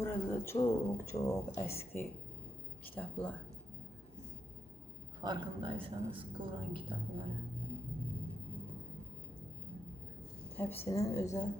Burada da çok çok eski kitaplar. Farkındaysanız Kur'an kitapları. Hepsinin özel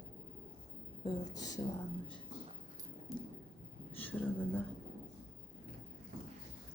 örtüsü varmış. Şurada da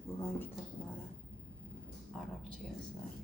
Kur'an kitapları. Arapça yazılar.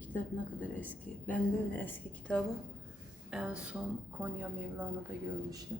Kitap ne kadar eski. Ben böyle eski kitabı en son Konya Mevlana'da görmüşüm.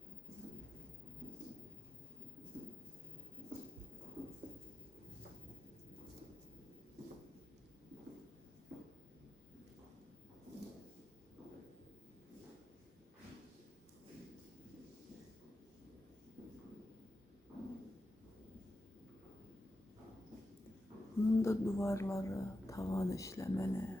Bunun da duvarları, tavan işlemeli.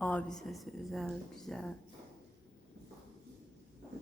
Abi sesi özel, güzel.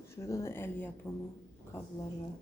Şurada da el yapımı kabları.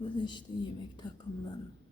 Bu da işte yemek takımları.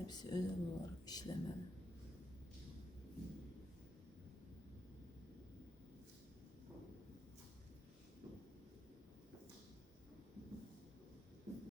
Hepsi özel olarak işlemeli.